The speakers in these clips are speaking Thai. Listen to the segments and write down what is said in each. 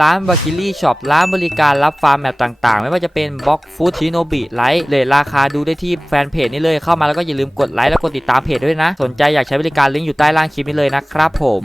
ร้านบาคิลี่ช็อปร้านบริการรับฟาร์มแมปต่างๆ ไม่ว่าจะเป็นบล็อกฟูดชิโนบิไลท์เลทราคาดูได้ที่แฟนเพจนี้เลยเข้ามาแล้วก็อย่าลืมกดไลค์และกดติดตามเพจด้วยนะ สนใจอยากใช้บริการลิงก์อยู่ใต้ล่างคลิปนี้เลยนะครับผม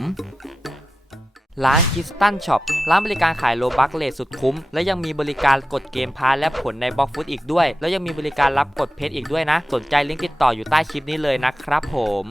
ร้านคิสตันช็อปร้านบริการขายโลบักเลทสุดคุ้ม และยังมีบริการกดเกมพาร์และผลในบล็อกฟุตอีกด้วย แล้วยังมีบริการรับกดเพชรอีกด้วยนะ สนใจลิงก์ติดต่ออยู่ใต้คลิปนี้เลยนะครับผม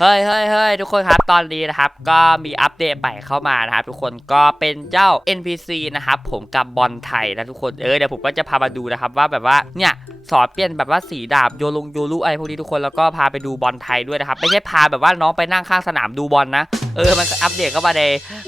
เฮ้ยเฮ้ยเฮ้ยทุกคนครับตอนนี้นะครับ ก็มีอัปเดตใหม่เข้ามานะครับ ทุกคนก็เป็นเจ้า NPC นะครับผมกับบอลไทยนะทุกคนเออเดี๋ยวผมก็จะพามาดูนะครับว่าแบบว่าเนี่ยสอนเปลี่ยนแบบว่าสีดาบโยลงโยลุอะไรพวกนี้ทุกคนแล้วก็พาไปดูบอลไทยด้วยนะครับไม่ใช่พาแบบว่าน้องไปนั่งข้างสนามดูบอลนะเออมันอัปเดตเข้ามาใน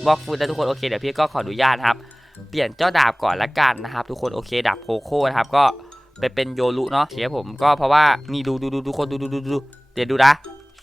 บล็อกฟูดนะทุกคนโอเคเดี๋ยวพี่ก็ขออนุญาตครับเปลี่ยนเจ้าดาบก่อนละกันนะครับ ทุกคนโอเคดาบโคโค่นะครับก็ไปเป็นโยลุเนาะเขียผมก็เพราะว่านี่ดูดูดูทุกคนดูดูดูดูเดี๋ยวดูนะ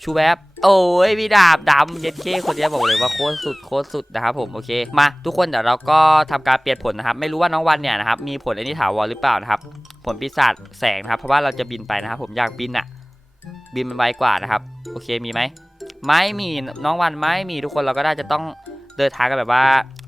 ชูแวบ โอ้ยมีดาบดำเย็ดเคคนนี้บอกเลยว่าโคตรสุดโคตรสุดนะครับผมโอเคมาทุกคนเดี๋ยวเราก็ทำการเปลี่ยนผลนะครับ ไม่รู้ว่าน้องวันเนี่ยนะครับมีผลอันนี้ถาวรหรือเปล่านะครับผลปีศาจแสงนะครับ เพราะว่าเราจะบินไปนะครับผมอยากบินอะบินมันไวกว่านะครับ โอเคมีไหมไม่มีน้องวันไม่มีทุกคนเราก็น่าจะต้องเดินทางกันแบบว่า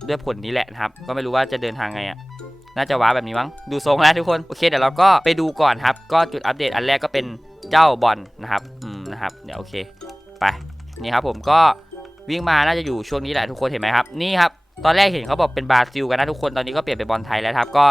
ด้วยผลนี้แหละนะครับ ก็ไม่รู้ว่าจะเดินทางไงอะน่าจะว้าแบบนี้มั้งดูทรงแล้วทุกคนโอเคเดี๋ยวเราก็ไปดูก่อนครับ ก็จุดอัปเดตอันแรกก็เป็นเจ้าบอลนะครับอืมนะครับเดี๋ยวโอเค ไปนี่ครับผมก็วิ่งมาน่าจะอยู่ช่วงนี้แหละทุกคนเห็นไหมครับนี่ครับตอนแรกเห็นเขาบอกเป็นบราซิลกันนะทุกคนตอนนี้ก็เปลี่ยนเป็นบอลไทยแล้วครับก็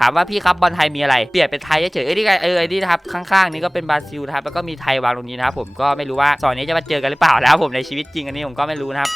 ถามว่าพี่ครับบอลไทยมีอะไรเปลี่ยนเป็นไทยเฉยเอ้ยนี่ไงเออไอ้นี่ครับข้างๆนี้ก็เป็นบราซิลครับแล้วก็มีไทยวางตรงนี้นะครับผมก็ไม่รู้ว่าสอนนี้จะมาเจอกันหรือเปล่านะครับผมในชีวิตจริงอันนี้ผมก็ไม่รู้นะครับ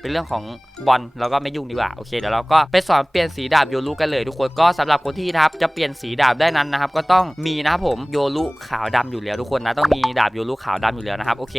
เป็นเรื่องของบอลเราก็ไม่ยุ่งดีกว่าโอเคเดี๋ยวเราก็ไปสอนเปลี่ยนสีดาบโยรุกันเลยทุกคนก็สำหรับคนที่นะครับจะเปลี่ยนสีดาบได้นั้นนะครับก็ต้องมีนะครับผมโยรุขาวดำอยู่แล้วทุกคนนะต้องมีดาบโยรุขาวดำอยู่แล้วนะครับโอเค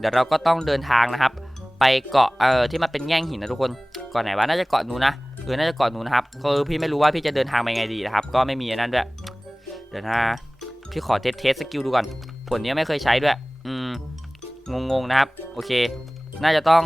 เดี๋ยวเราก็ต้องเดินทางนะครับ ไปเกาะเอ่อที่มันเป็นแง่งหินนะทุกคนเกาะไหนวะน่าจะเกาะนู้นนะเออน่าจะเกาะนู้นนะครับคือพี่ไม่รู้ว่าพี่จะเดินทางไปไงดีนะครับ ก็ไม่มีอันนั้นด้วยเดี๋ยวนะพี่ขอเทสเทสสกิลดูก่อนผลนี้ไม่เคยใช้ด้วย อืมงงๆนะครับ โอเค น่าจะต้อง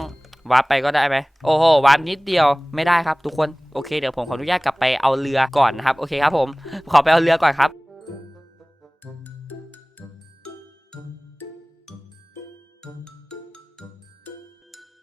วาร์ปไปก็ได้ไหมโอ้โหวาร์ปนิดเดียวไม่ได้ครับ ทุกคนโอเคเดี๋ยวผมขออนุญาตกลับไปเอาเรือก่อนนะครับโอเคครับผมขอไปเอาเรือก่อนครับ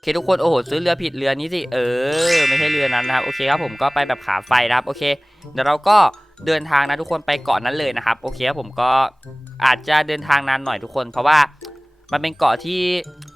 เคทุกคนโอ้โหซื้อเรือผิดเรือนี้สิเออ ไม่ใช่เรือนั้นนะครับโอเคครับผมก็ไปแบบขาไฟนะครับโอเค เดี๋ยวเราก็เดินทางนะทุกคนไปเกาะนั้นเลยนะครับโอเคครับผมก็อาจจะเดินทางนานหน่อยทุกคน เพราะว่ามันเป็นเกาะที่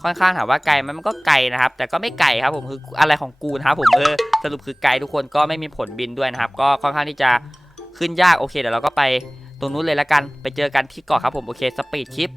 ค่อนข้างถามว่าไกลมมันก็ไกลนะครับ แต่ก็ไม่ไกลครับผมคืออะไรของกูนะครับผมเออสรุปคือไกลทุกคนก็ไม่มีผลบินด้วยนะครับ ก็ค่อนข้างที่จะขึ้นยากโอเคเดี๋ยวเราก็ไปตรงนู้นเลยละกันไปเจอกันที่เกาะครับผมโอเคสปีดชิป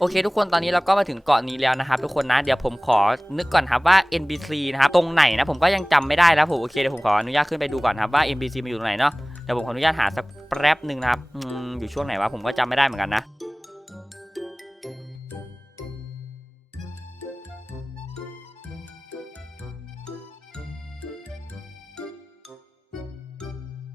โอเค ทุกคนตอนนี้เราก็มาถึงเกาะนี้แล้วนะครับทุกคนนะเดี๋ยวผมขอนึกก่อนครับว่า NPC นะครับตรงไหนนะผมก็ยังจำไม่ได้แล้วผมโอเคเดี๋ยวผมขออนุญาตขึ้นไปดูก่อนครับว่า NPC มาอยู่ตรงไหนเนาะเดี๋ยวผมขออนุญาตหาสักแป๊บหนึ่งนะครับออยู่ช่วงไหนวะผมก็จำไม่ได้เหมือนกันนะ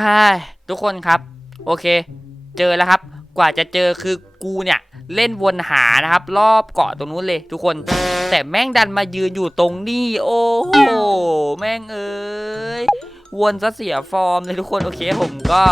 ฮ่าทุกคนครับ โอเค เจอแล้วครับ กว่าจะเจอคือกูเนี่ยเล่นวนหานะครับ รอบเกาะตรงนู้นเลย ทุกคน แต่แม่งดันมายืนอยู่ตรงนี้ โอ้โหแม่งเอ้ยวนซะเสียฟอร์มเลยทุกคนโอเคผมก็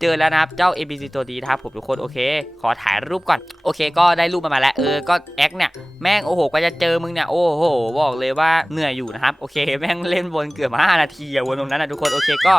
เจอแล้วนะครับเจ้า ABC ตัวดีนะครับผมทุกคนโอเค ขอถ่ายรูปก่อนโอเค ก็ได้รูปมามาแล้วเออก็แอคเนี่ยแม่งโอ้โหก็จะเจอมึงเนี่ยโอ้โหบอกเลยว่าเหนื่อยอยู่นะครับโอเค แม่งเล่นวนเกือบ5นาทีอะวนตรงนั้นนะทุกคนโอเคก็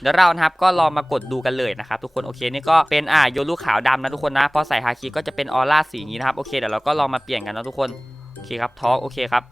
เดี๋ยวเรานะครับก็ลองมากดดูกันเลยนะครับทุกคนโอเคนี่ก็เป็นอ่าโยลูขาวดำนะทุกคนนะพอใส่ฮาคิก็จะเป็นออร่าสีนี้นะครับโอเคเดี๋ยวเราก็ลองมาเปลี่ยนกันนะทุกคนโอเคครับทอล์กโอเคครับ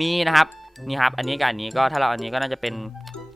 มีนะครับนี่ครับอันนี้กับอันนี้ก็ถ้าเราอันนี้ก็น่าจะเป็น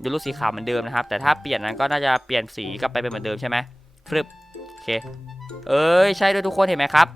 ยลูสีขาวเหมือนเดิมนะครับ แต่ถ้าเปลี่ยนนั้นก็น่าจะเปลี่ยนสีกลับไปเป็นเหมือนเดิมใช่ไหมฟึบโอเค เอ้ยใช่ด้วยทุกคนเห็นไหมครับ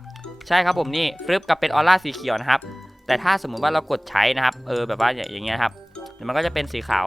ใช่ครับผมนี่ฟึบกับเป็นออร่าสีเขียวนะครับ แต่ถ้าสมมุติว่าเรากดใช้นะครับ เออแบบว่าอย่างเงี้ยครับเดี๋ยวมันก็จะเป็นสีขาว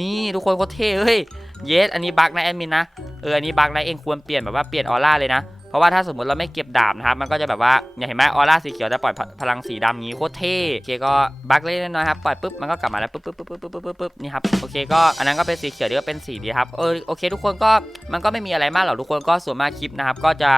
นี่ทุกคนโคตรเท่เฮ้ย เยสอันนี้บั๊กนะแอดมินนะ เอออันนี้บั๊กนะเองควรเปลี่ยนแบบว่าเปลี่ยนออร่าเลยนะ เพราะว่าถ้าสมมติเราไม่เก็บดาบนะครับ มันก็จะแบบว่าอย่าเห็นไหมออร่าสีเขียวจะปล่อยพลังสีดำงี้โคตรเท่โอเคก็บั๊กเล็กน้อยครับปล่อยปุ๊บมันก็กลับมาแล้วปุ๊บปุ๊บปุ๊บปุ๊บปุ๊บปุ๊บปุ๊บนี่ครับโอเคก็อันนั้นก็เป็นสีเขียวนี่ก็เป็นสีดีครับเออโอเค ทุกคนก็มันก็ไม่มีอะไรมากหรอกทุกคนก็ส่วนมากคลิปนะครับก็จะ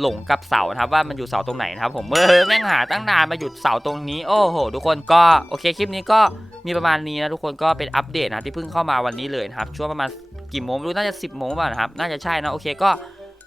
หลงกับเสานะครับว่ามันอยู่เสาตรงไหนนะครับผมเออแม่งหาตั้งนานมาหยุดเสาตรงนี้โอ้โห ทุกคนก็โอเคคลิปนี้ก็มีประมาณนี้นะทุกคนก็เป็นอัปเดตนะที่เพิ่งเข้ามาวันนี้เลยนะครับช่วงประมาณกี่โมงรู้น่าจะ 10โมงป่ะนะครับน่าจะใช่นะโอเคก็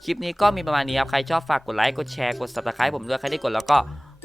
คลิปนี้ก็มีประมาณนี้ครับ ใครชอบฝากกดไลค์ กดแชร์ กด subscribe ผมด้วย ใครได้กดแล้วก็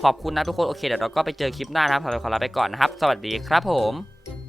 ขอบคุณนะทุกคน โอเค เดี๋ยวเราก็ไปเจอคลิปหน้านะครับสำหรับขอลาไปก่อนนะครับ สวัสดีครับผม